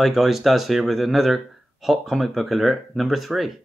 Hi guys, Daz here with another hot comic book alert, number three.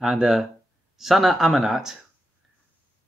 And uh, Sana Amanat,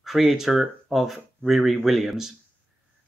creator of Riri Williams,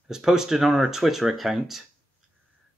has posted on her Twitter account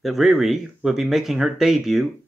that Riri will be making her debut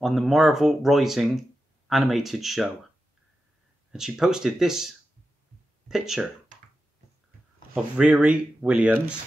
on the Marvel Rising animated show. And she posted this picture of Riri Williams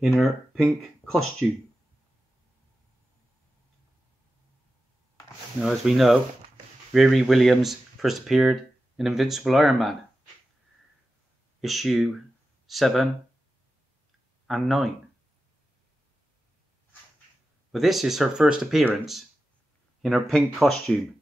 in her pink costume. Now, as we know, Riri Williams first appeared in Invincible Iron Man, issue 7 and 9. But this is her first appearance in her pink costume.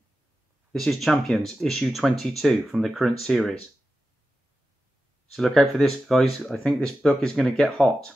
This is Champions, issue 22 from the current series. So look out for this, guys. I think this book is going to get hot.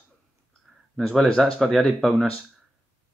And as well as that, it's got the added bonus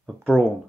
of Brawn.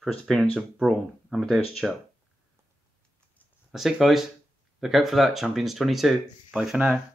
First appearance of Brawn, Amadeus Cho. That's it, guys. Look out for that, Champions 22. Bye for now.